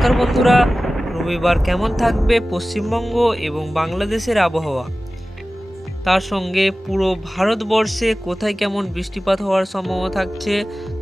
নমস্কার বন্ধুরা। রবিবার কেমন থাকবে পশ্চিমবঙ্গ এবং বাংলাদেশের আবহাওয়া? তার সঙ্গে পুরো ভারতবর্ষে কোথায় কেমন বৃষ্টিপাত হওয়ার সম্ভাবনা থাকছে,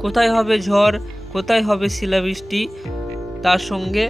কোথায় হবে ঝড়, কোথায় হবে শিলাবৃষ্টি, তার সঙ্গে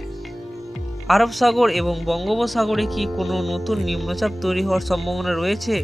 আরব সাগর এবং বঙ্গোপসাগরে কি কোনো নতুন নিম্নচাপ তৈরি হওয়ার সম্ভাবনা রয়েছে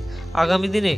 আগামী দিনে?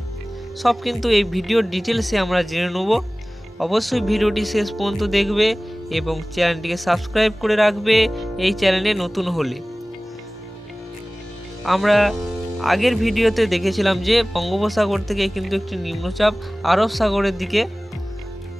সব কিন্তু এই ভিডিওর ডিটেলসে আমরা জেনে নেব। অবশ্যই ভিডিওটি শেষ পর্যন্ত দেখবে এবং চ্যানেলটিকে সাবস্ক্রাইব করে রাখবে এই চ্যানেলে নতুন হলে। আমরা আগের ভিডিওতে দেখেছিলাম যে বঙ্গোপসাগর থেকে কিন্তু একটি নিম্নচাপ আরব সাগরের দিকে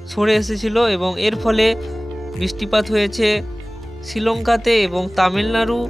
সরে এসেছিল এবং এর ফলে বৃষ্টিপাত হয়েছে শ্রীলঙ্কাতে এবং তামিলনাড়ু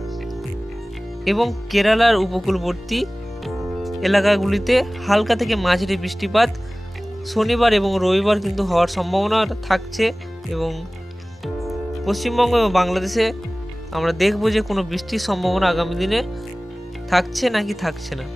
এবং কেরালার উপকূলবর্তী এলাকাগুলিতে হালকা থেকে মাঝারি বৃষ্টিপাত শনিবার এবং রবিবার কিন্তু হওয়ার সম্ভাবনা থাকছে এবং পশ্চিমবঙ্গ এবং বাংলাদেশে আমরা দেখব যে কোনো বৃষ্টির সম্ভাবনা আগামী দিনে থাকছে নাকি থাকছে না।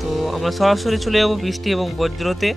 তো আমরা সরাসরি চলে যাব বৃষ্টি এবং বজ্রতে।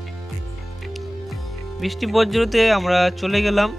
বৃষ্টি, বজ্রতে আমরা চলে গেলাম।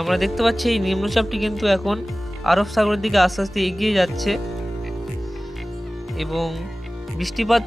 আমরা দেখতে পাচ্ছি এই নিম্নচাপটি কিন্তু এখন আরব সাগরের দিকে আস্তে আস্তে এগিয়ে যাচ্ছে এবং বৃষ্টিপাত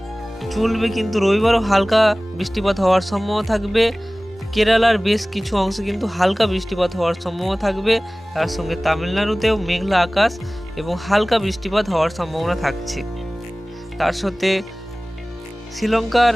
চলবে কিন্তু রবিবারও হালকা বৃষ্টিপাত হওয়ার সম্ভাবনা থাকবে। কেরালার বেশ কিছু অংশে কিন্তু হালকা বৃষ্টিপাত হওয়ার সম্ভাবনা থাকবে। তার সঙ্গে তামিলনাড়ুতেও মেঘলা আকাশ এবং হালকা বৃষ্টিপাত হওয়ার সম্ভাবনা থাকছে। তার সাথে শ্রীলঙ্কার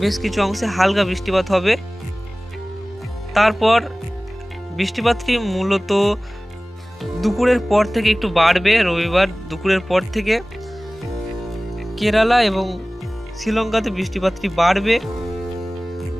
বেশ কিছু অংশে হালকা বৃষ্টিপাত হবে। তারপর বৃষ্টিপাতটি মূলত দুপুরের পর থেকে একটু বাড়বে, রবিবার দুপুরের পর থেকে। কেরালা এবং শ্রীলঙ্কাতে বৃষ্টিপাতটি বাড়বে।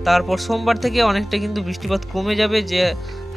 তারপর সোমবার থেকে অনেকটা কিন্তু বৃষ্টিপাত কমে যাবে, যে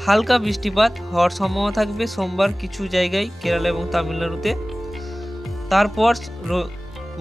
হালকা বৃষ্টিপাত হওয়ার সম্ভাবনা থাকবে সোমবার কিছু জায়গায়, কেরালা এবং তামিলনাড়ুতে। তারপর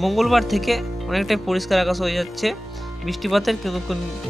মঙ্গলবার থেকে অনেকটাই পরিষ্কার আকাশ হয়ে যাচ্ছে, বৃষ্টিপাতের কিন্তু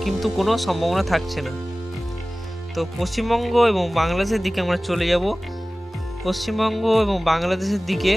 কিন্তু কোনো সম্ভাবনা থাকছে না। তো পশ্চিমবঙ্গ এবং বাংলাদেশের দিকে আমরা চলে যাব। পশ্চিমবঙ্গ এবং বাংলাদেশের দিকে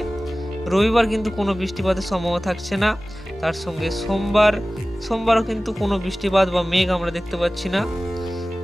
রবিবার কিন্তু কোনো বৃষ্টিপাতের সম্ভাবনা থাকছে না। তার সঙ্গে সোমবার, সোমবারও কিন্তু কোনো বৃষ্টিপাত বা মেঘ আমরা দেখতে পাচ্ছি না।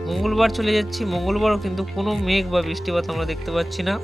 মঙ্গলবার চলে যাচ্ছি, মঙ্গলবারও কিন্তু কোনো মেঘ বা বৃষ্টিপাত আমরা দেখতে পাচ্ছি না।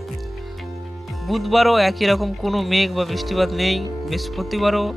বুধবারও একই রকম কোনো মেঘ বা বৃষ্টিপাত নেই। বৃহস্পতিবারও,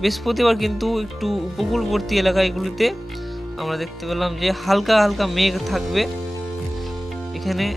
বৃহস্পতিবার কিন্তু একটু উপকূলবর্তী এলাকাগুলিতে আমরা দেখতে পেলাম যে হালকা হালকা মেঘ থাকবে। এখানে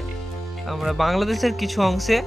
আমরা বাংলাদেশের কিছু অংশে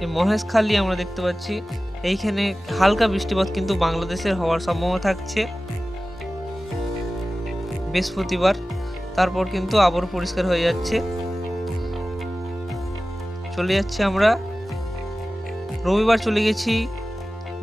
এই মহেশখালী আমরা দেখতে পাচ্ছি। এইখানে হালকা বৃষ্টিপাত কিন্তু বাংলাদেশের হওয়ার সম্ভাবনা থাকছে। বৃহস্পতিবার, তারপর কিন্তু আবার পরিষ্কার হয়ে যাচ্ছে। চলে যাচ্ছে আমরা। রবিবার চলে গেছি।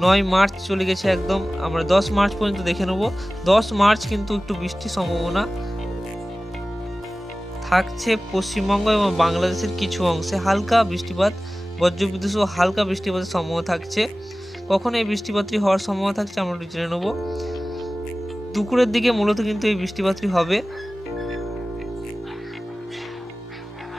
নয় মার্চ চলে গেছে একদম। আমরা দশ মার্চ পর্যন্ত দেখে নেব। দশ মার্চ কিন্তু একটু বৃষ্টির সম্ভাবনা থাকছে পশ্চিমবঙ্গ এবং বাংলাদেশের কিছু অংশে। হালকা বৃষ্টিপাত বজ্রবিদ্যুৎ সহ হালকা বৃষ্টিপাতের সম্ভাবনা থাকছে। কখন এই বৃষ্টিপাতটি হওয়ার সম্ভাবনা থাকছে আমরা একটু জেনে নেব। দুপুরের দিকে মূলত কিন্তু এই বৃষ্টিপাতটি হবে।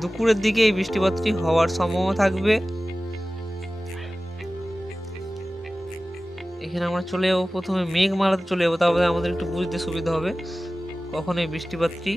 দুপুরের দিকে এই বৃষ্টিপাতটি হওয়ার সম্ভাবনা থাকবে। এখানে আমরা চলে যাব প্রথমে মেঘমালাতে চলে যাব তারপরে আমাদের একটু বুঝতে সুবিধা হবে কখন এই বৃষ্টিপাতটি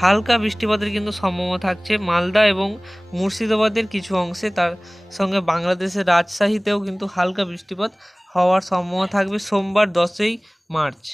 হালকা বৃষ্টিপাতের কিন্তু সম্ভাবনা থাকছে। মালদা এবং মুর্শিদাবাদের কিছু অংশে তার সঙ্গে বাংলাদেশের রাজশাহীতেও কিন্তু হালকা বৃষ্টিপাত হওয়ার সম্ভাবনা থাকবে সোমবার দশই মার্চ।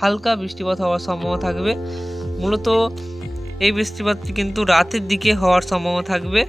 হালকা বৃষ্টিপাত হওয়ার সম্ভাবনা থাকবে। মূলত এই বৃষ্টিপাতটি কিন্তু রাতের দিকে হওয়ার সম্ভাবনা থাকবে।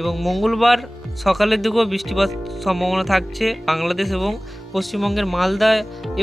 এবং মঙ্গলবার সকালের দিকেও বৃষ্টিপাত সম্ভাবনা থাকছে বাংলাদেশ এবং পশ্চিমবঙ্গের মালদা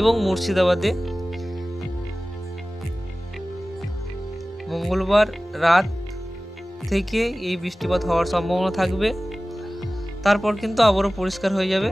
এবং মুর্শিদাবাদে। মঙ্গলবার রাত থেকে এই বৃষ্টিপাত হওয়ার সম্ভাবনা থাকবে। তারপর কিন্তু আবারও পরিষ্কার হয়ে যাবে।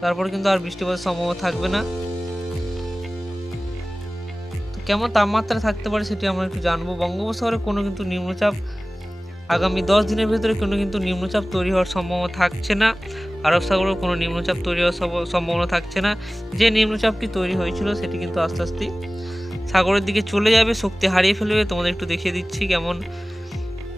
তারপর কিন্তু আর বৃষ্টিপাতের সম্ভাবনা থাকবে না। তো কেমন তাপমাত্রা থাকতে পারে সেটি আমরা একটু জানব। বঙ্গোপসাগরে কোনো কিন্তু নিম্নচাপ আগামী দশ দিনের ভেতরে কোনো কিন্তু নিম্নচাপ তৈরি হওয়ার সম্ভাবনা থাকছে না। আরব সাগরেও কোনো নিম্নচাপ তৈরি হওয়ার সম্ভ- সম্ভাবনা থাকছে না। যে নিম্নচাপটি তৈরি হয়েছিল সেটি কিন্তু আস্তে আস্তে সাগরের দিকে চলে যাবে, শক্তি হারিয়ে ফেলবে। তোমাদের একটু দেখিয়ে দিচ্ছি কেমন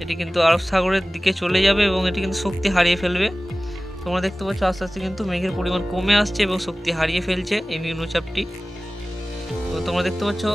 এটি কিন্তু আরব সাগরের দিকে চলে যাবে এবং এটি কিন্তু শক্তি হারিয়ে ফেলবে। তোমরা দেখতে পাচ্ছ আস্তে আস্তে কিন্তু মেঘের পরিমাণ কমে আসছে এবং শক্তি হারিয়ে ফেলছে এই নিম্নচাপটি। তো তোমরা দেখতে পাচ্ছ,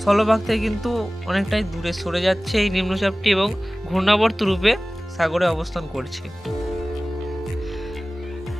স্থলভাগ থেকে কিন্তু অনেকটাই দূরে সরে যাচ্ছে এই নিম্নচাপটি এবং ঘূর্ণাবর্ত রূপে সাগরে অবস্থান করছে।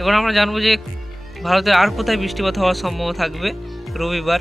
এবার আমরা জানব যে ভারতে আর কোথায় বৃষ্টিপাত হওয়ার সম্ভাবনা থাকবে? রবিবার।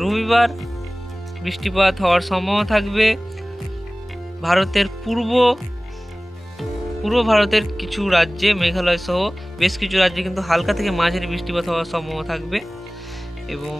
রবিবার বৃষ্টিপাত হওয়ার সম্ভাবনা থাকবে ভারতের পূর্ব পূর্ব ভারতের কিছু রাজ্যে, মেঘালয় সহ বেশ কিছু রাজ্যে কিন্তু হালকা থেকে মাঝারি বৃষ্টিপাত হওয়ার সম্ভাবনা থাকবে এবং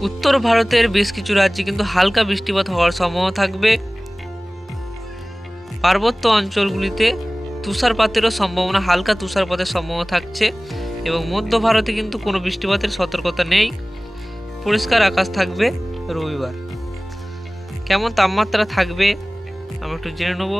উত্তর ভারতের বেশ কিছু রাজ্যে কিন্তু হালকা বৃষ্টিপাত হওয়ার সম্ভাবনা থাকবে। পার্বত্য অঞ্চলগুলিতে তুষারপাতেরও সম্ভাবনা, হালকা তুষারপাতের সম্ভাবনা থাকছে এবং মধ্য ভারতে কিন্তু কোনো বৃষ্টিপাতের সতর্কতা নেই। পরিষ্কার আকাশ থাকবে রবিবার। কেমন তাপমাত্রা থাকবে আমরা একটু জেনে নেব।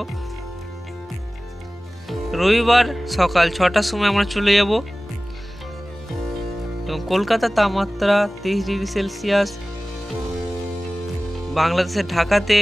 রবিবার সকাল ছটার সময় আমরা চলে যাব এবং কলকাতার তাপমাত্রা তেইশ ডিগ্রি সেলসিয়াস, বাংলাদেশের ঢাকাতে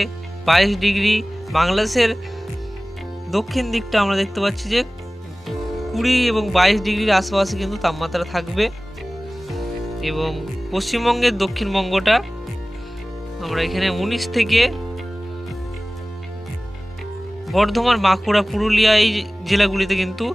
বাইশ ডিগ্রি বাংলাদেশের দক্ষিণ দিকটা আমরা দেখতে পাচ্ছি যে কুড়ি এবং বাইশ ডিগ্রির আশেপাশে কিন্তু তাপমাত্রা থাকবে এবং পশ্চিমবঙ্গের দক্ষিণবঙ্গটা আমরা এখানে উনিশ থেকে বর্ধমান, বাঁকুড়া, পুরুলিয়া এই জেলাগুলিতে কিন্তু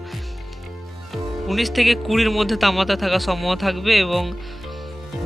উনিশ থেকে কুড়ির মধ্যে তাপমাত্রা থাকার সম্ভাবনা থাকবে এবং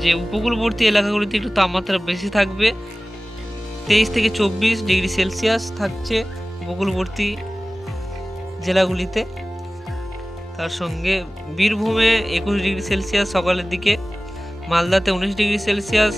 যে উপকূলবর্তী এলাকাগুলিতে একটু তাপমাত্রা বেশি থাকবে। তেইশ থেকে চব্বিশ ডিগ্রি সেলসিয়াস থাকছে উপকূলবর্তী জেলাগুলিতে। তার সঙ্গে বীরভূমে একুশ ডিগ্রি সেলসিয়াস, সকালের দিকে মালদাতে উনিশ ডিগ্রি সেলসিয়াস,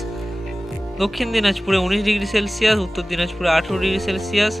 দক্ষিণ দিনাজপুরে উনিশ ডিগ্রি সেলসিয়াস, উত্তর দিনাজপুরে আঠেরো ডিগ্রি সেলসিয়াস,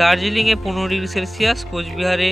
দার্জিলিংয়ে পনেরো ডিগ্রি সেলসিয়াস, কোচবিহারে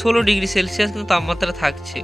ষোলো ডিগ্রি সেলসিয়াস কিন্তু তাপমাত্রা থাকছে।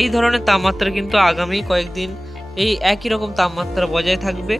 এই ধরনের তাপমাত্রা কিন্তু আগামী কয়েকদিন এই একই রকম তাপমাত্রা বজায় থাকবে।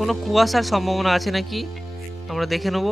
কোনো কুয়াশার সম্ভাবনা আছে নাকি? আমরা দেখে নেব।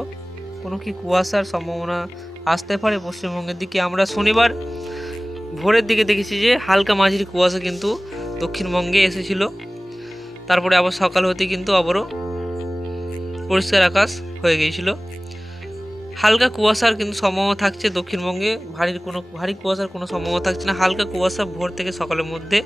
কোনো কি কুয়াশার সম্ভাবনা আসতে পারে? পশ্চিমবঙ্গের দিকে আমরা শনিবার ভোরের দিকে দেখেছি যে হালকা মাঝির কুয়াশা কিন্তু দক্ষিণবঙ্গে এসেছিল। তারপরে আবার সকাল হতে কিন্তু আবারও পরিষ্কার আকাশ হয়ে গিয়েছিল। হালকা কুয়াশার কিন্তু সম্ভাবনা থাকছে দক্ষিণবঙ্গে। ভারী কোনো, ভারী কুয়াশার কোনো সম্ভাবনা থাকছে না। হালকা কুয়াশা ভোর থেকে সকালের মধ্যে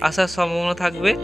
আসার সম্ভাবনা থাকবে।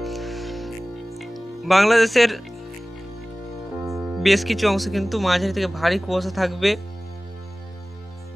বাংলাদেশের বেশ কিছু অংশে কিন্তু মাঝারি থেকে ভারী কুয়াশা থাকবে।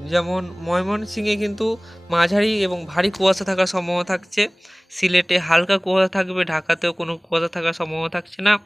যেমন ময়মনসিংহে কিন্তু মাঝারি এবং ভারী কুয়াশা থাকার সম্ভাবনা থাকছে। সিলেটে হালকা কুয়াশা থাকবে, ঢাকাতেও কোনো কুয়াশা থাকার সম্ভাবনা থাকছে না।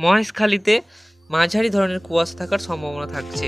মহেশখালীতে মাঝারি ধরনের কুয়াশা থাকার সম্ভাবনা থাকছে।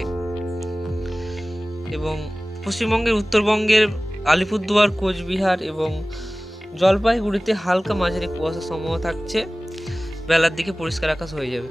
এবং পশ্চিমবঙ্গের উত্তরবঙ্গের আলিপুরদুয়ার, কোচবিহার এবং জলপাইগুড়িতে হালকা মাঝারি কুয়াশার সম্ভাবনা থাকছে। বেলার দিকে পরিষ্কার আকাশ হয়ে যাবে।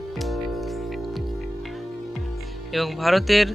এবং ভারতের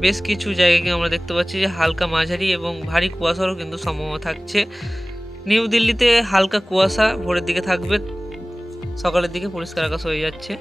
বেশ কিছু জায়গাকে আমরা দেখতে পাচ্ছি যে হালকা মাঝারি এবং ভারী কুয়াশারও কিন্তু সম্ভাবনা থাকছে। নিউ দিল্লিতে হালকা কুয়াশা ভোরের দিকে থাকবে। সকালের দিকে পরিষ্কার আকাশ হয়ে যাচ্ছে।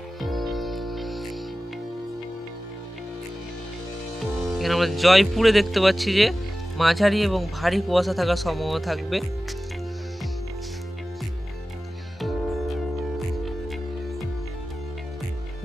এখানে আমরা জয়পুরে দেখতে পাচ্ছি যে মাঝারি এবং ভারী কুয়াশা থাকার সম্ভাবনা থাকবে।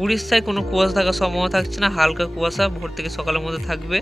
উড়িষ্যায় কোনো কুয়াশা থাকার সম্ভাবনা থাকছে না, হালকা কুয়াশা ভোর থেকে সকালের মধ্যে থাকবে।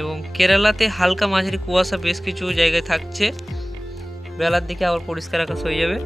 এবং কেরালাতে হালকা মাঝারি কুয়াশা বেশ কিছু জায়গায় থাকছে। বেলার দিকে আবার পরিষ্কার আকাশ হয়ে যাবে।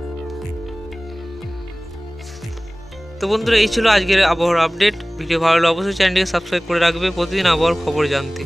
তো বন্ধুরা, এই ছিল আজকের আবহাওয়ার আপডেট ভিডিও ভালো লাগলে অবশ্যই চ্যানেলটিকে সাবস্ক্রাইব করে রাখবে। প্রতিদিন আবহাওয়ার খবর জানতে।